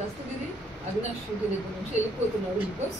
దస్తగిరి అవినాష్ దగ్గర నుంచి వెళ్ళిపోతున్నాడు బికాస్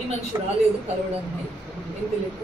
ఈ మనిషి రాలేదు కలవడానికి ఏం తెలియక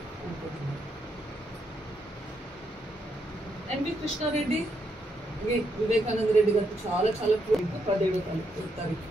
ఎంపీ కృష్ణారెడ్డి వివేకానంద రెడ్డి గారికి చాలా చాలా క్లోజ్ పదేడు తారీఖు తారీఖు.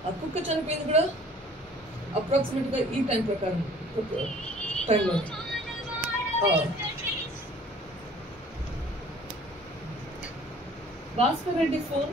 ఆ కుక్క చనిపోయింది కూడా అప్రాక్సిమేట్గా ఈ టైం ప్రకారం టైంలో భాస్కర్ రెడ్డి ఫోన్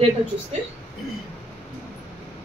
డేటా చూస్తే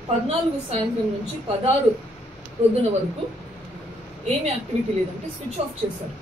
పద్నాలుగు సాయంత్రం నుంచి పదహారు పొద్దున వరకు ఏమి యాక్టివిటీ లేదంటే స్విచ్ ఆఫ్ చేశారు.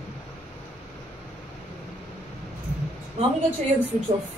మామూలుగా చేయదు స్విచ్ ఆఫ్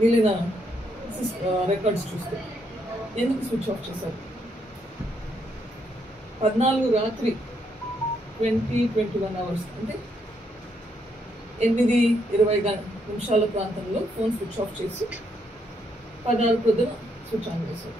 మిగిలిన రికార్డ్స్ చూస్తే. ఎందుకు స్విచ్ ఆఫ్ చేశారు? పద్నాలుగు రాత్రి ట్వంటీ ట్వంటీ వన్ అవర్స్ అంటే ఎనిమిది ఇరవై నిమిషాల ప్రాంతంలో ఫోన్ స్విచ్ ఆఫ్ చేసి పదహారు పొద్దున స్విచ్ ఆన్ చేశారు.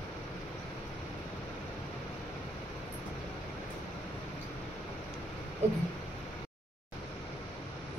ఓకే.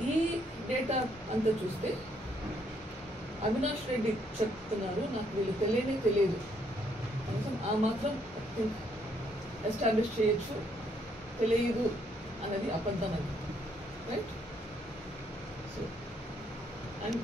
ఈ డేటా అంతా చూస్తే అవినాష్ రెడ్డి చెప్తున్నారు నాకు వీళ్ళు తెలియనే తెలియదు. కనీసం ఆ మాత్రం ఎస్టాబ్లిష్ చేయొచ్చు తెలియదు అన్నది అబద్ధం అని right so and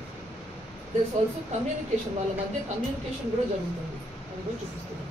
others also communication వాళ్ళ మధ్య కమ్యూనికేషన్ కూడా జరుగుతుంది. అది కూడా చూపిస్తున్నాను.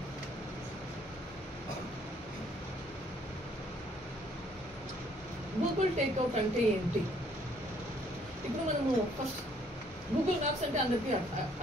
గూగుల్ టేక్అవుట్ అంటే ఏంటి? ఇప్పుడు మనము ఫస్ట్ గూగుల్ మ్యాప్స్ అంటే అందరికీ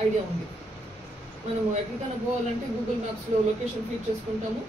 ఐడియా ఉంది. మనము ఎక్కడికైనా పోవాలంటే గూగుల్ మ్యాప్స్లో లొకేషన్ ఫీడ్ చేసుకుంటాము.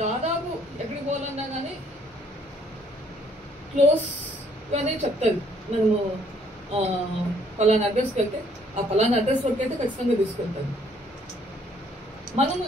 దాదాపు ఎక్కడికి పోవాలన్నా కానీ క్లోజ్గానే చెప్తుంది. మనము ఫలానా అడ్రస్కి వెళ్తే ఆ ఫలానా అడ్రస్ వరకు అయితే ఖచ్చితంగా తీసుకెళ్తాను. మనం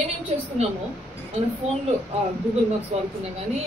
ఏమేమి చేస్తున్నామో మన ఫోన్లో గూగుల్ మ్యాప్స్ వాడుతున్నా కానీ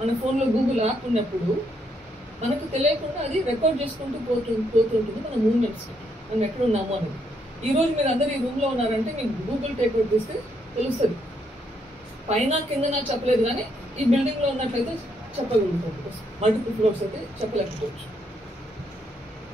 మన ఫోన్లో గూగుల్ యాప్ ఉన్నప్పుడు మనకు తెలియకుండా అది రికార్డ్ చేసుకుంటూ పోతు పోతుంటుంది మన మూమెంట్స్ మనం ఎక్కడ ఉన్నామో అనేది. ఈ రోజు మీరు అందరు ఈ రూమ్లో ఉన్నారంటే మీకు గూగుల్ టేక్అవుట్ తీస్తే తెలుస్తుంది. పైన కింద నాకు చెప్పలేదు కానీ ఈ బిల్డింగ్లో ఉన్నట్లయితే చెప్పగలుగుతాం మల్టిపుల్ ఫ్లోర్స్ అయితే చెప్పలేకపోవచ్చు.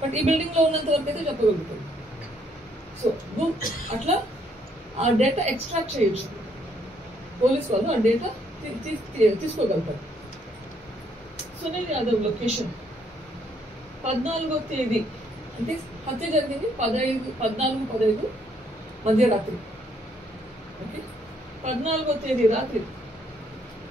బట్ ఈ బిల్డింగ్లో ఉన్నంత వరకు అయితే చెప్పగలుగుతుంది సో అట్లా ఆ డేటా ఎక్స్ట్రాక్ట్ చేయొచ్చు. పోలీస్ వాళ్ళు ఆ డేటా తీసుకోగలుగుతారు. సునీల్ యాదవ్ లొకేషన్ పద్నాలుగో తేదీ. అంటే హత్య జరిగింది పదహైదు పద్నాలుగు పదహైదు మధ్యరాత్రి. ఓకే? పద్నాలుగో తేదీ రాత్రి.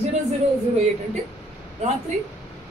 జీరో జీరో జీరో ఎయిట్ అంటే రాత్రి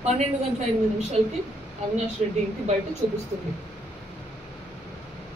పన్నెండు గంటల ఎనిమిది నిమిషాలకి అవినాష్ రెడ్డి ఇంటి బయట చూపిస్తుంది.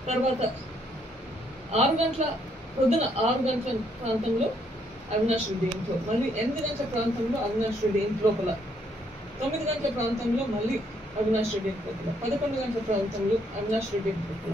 తర్వాత ఆరు గంటల పొద్దున ఆరు గంటల ప్రాంతంలో అవినాష్ రెడ్డి ఇంట్లో మళ్ళీ ఎనిమిది గంటల ప్రాంతంలో అవినాష్ రెడ్డి ఇంటి లోపల. తొమ్మిది గంటల ప్రాంతంలో మళ్ళీ అవినాష్ రెడ్డి ఇంటి లోపల. పదకొండు గంటల ప్రాంతంలో అవినాష్ రెడ్డి ఇంటి లోపల.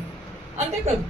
అంతేకాదు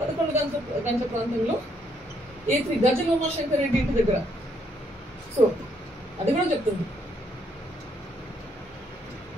పదకొండు గంటల గంటల ప్రాంతంలో ఏ త్రీ గజల ఉమాశంకర్ రెడ్డి ఇంటి దగ్గర. సో అది కూడా చెప్తుంది.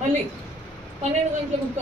మళ్ళీ పన్నెండు గంటల ముక్క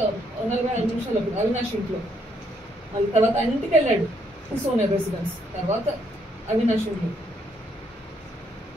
నలభై ఐదు నిమిషాలకు అవినాష్ ఇంట్లో. మళ్ళీ తర్వాత ఆయన ఇంటికి వెళ్ళాడు సోనియర్ రెసిడెన్స్. తర్వాత అవినాష్ ఇంట్లో.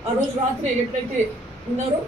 ఆ రోజు రాత్రి ఎక్కడైతే ఉన్నారో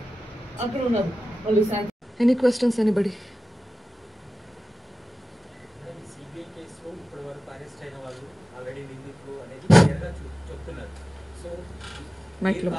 అక్కడ ఉన్నారు. వాళ్ళు సాయంత్రం. Any questions anybody.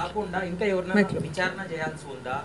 కాకుండా ఇంకా లో. విచారణ చేయాల్సి ఉందా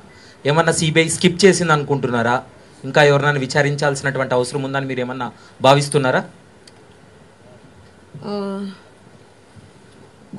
ఏమన్నా సిబిఐ స్కిప్ చేసింది అనుకుంటున్నారా ఇంకా ఎవరినైనా విచారించాల్సినటువంటి అవసరం ఉందని మీరు ఏమన్నా భావిస్తున్నారా?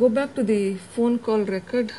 Go back to the phone call record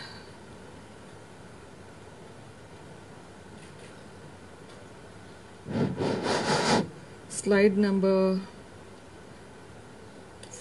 nine number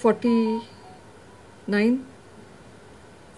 49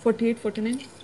48 49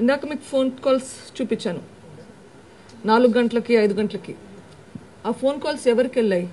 ఇందాక మీకు ఫోన్ కాల్స్ చూపించాను. నాలుగు గంటలకి ఐదు గంటలకి. ఆ ఫోన్ కాల్స్ ఎవరికి వెళ్ళాయి?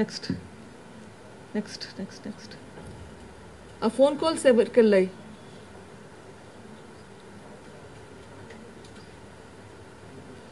నెక్స్ట్. Next next next. ఆ ఫోన్ కాల్స్ ఎవరికి వెళ్ళాయి?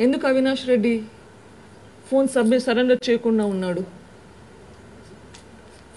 ఎందుకు Avinash Reddy phone submit surrender చేయకుండా ఉన్నాడు?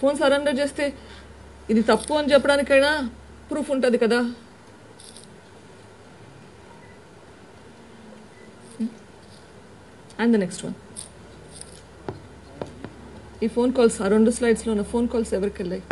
ఫోన్ సరెండర్ చేస్తే ఇది తప్పు అని చెప్పడానికైనా ప్రూఫ్ ఉంటుంది కదా. అండ్ ద నెక్స్ట్ వన్ ఈ ఫోన్ కాల్స్ ఆ రెండు స్లైడ్స్లో ఉన్న ఫోన్ కాల్స్ ఎవరికి వెళ్ళాయి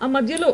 ఆ మధ్యలో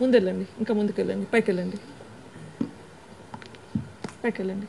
ముందు వెళ్ళండి ఇంకా ముందుకు వెళ్ళండి పైకి వెళ్ళండి పైకి వెళ్ళండి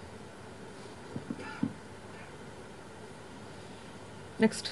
next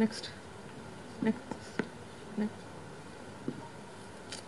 next next next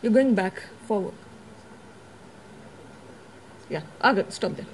you going back forward yeah ఆగ స్టాప్ దే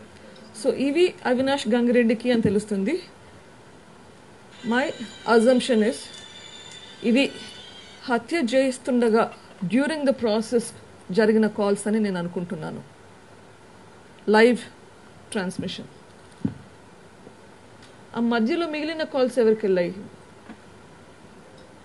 సో ఇవి అవినాష్ గంగిరెడ్డికి అని తెలుస్తుంది. మై అజంప్షన్ ఇస్ ఇది హత్య చేయిస్తుండగా డ్యూరింగ్ ద ప్రాసెస్ జరిగిన కాల్స్ అని నేను అనుకుంటున్నాను. లైవ్ ట్రాన్స్మిషన్ ఆ మధ్యలో మిగిలిన కాల్స్ ఎవరికి వెళ్ళాయి?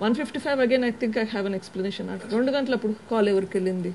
One fifty five again I think I have an explanation రెండు గంటలప్పుడు కాల్ ఎవరికి వెళ్ళింది?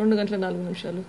రెండు గంటల నాలుగు నిమిషాలు.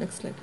నెక్స్ట్ స్లైడ్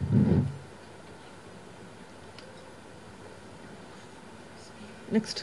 నెక్స్ట్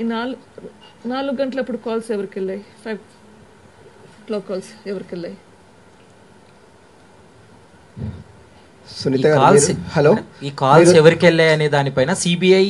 ఈ నాలుగు నాలుగు గంటలప్పుడు కాల్స్ ఎవరికి వెళ్ళాయి? ఫైవ్ క్లాక్ కాల్స్ ఎవరికి వెళ్ళాయి? సునీత హలో? ఈ కాల్స్ ఎవరికి వెళ్ళాయి అనే దానిపైన సిబిఐ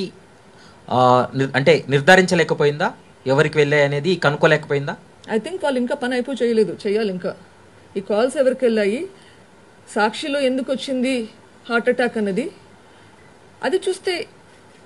అంటే నిర్ధారించలేకపోయిందా? ఎవరికి వెళ్ళాయి అనేది కనుక్కోలేకపోయిందా? ఐ థింక్ వాళ్ళు ఇంకా పని అయిపో చేయలేదు. చేయాలి ఇంకా. ఈ కాల్స్ ఎవరికి వెళ్ళాయి? సాక్షిలో ఎందుకు వచ్చింది హార్ట్ అటాక్ అన్నది? అది చూస్తే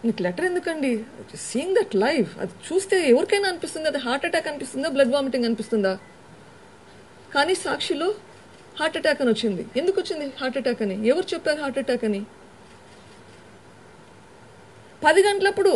నీకు లెటర్ ఎందుకండి? సీయింగ్ దట్ లైవ్ అది చూస్తే ఎవరికైనా అనిపిస్తుంది? అది హార్ట్ అటాక్ అనిపిస్తుందా? బ్లడ్ వామిటింగ్ అనిపిస్తుందా? కానీ సాక్షిలో హార్ట్ అటాక్ అని వచ్చింది. ఎందుకు వచ్చింది హార్ట్ అటాక్ అని? ఎవరు చెప్పారు హార్ట్ అటాక్ అని? పది గంటలప్పుడు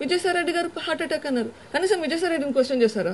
విజయసాయిరెడ్డి గారు హార్ట్ అటాక్ అన్నారు. కనీసం విజయసాయిరెడ్డిని క్వశ్చన్ చేశారా?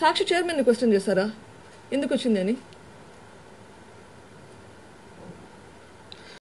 సాక్షి చైర్మన్ని క్వశ్చన్ చేశారా? ఎందుకు వచ్చింది అని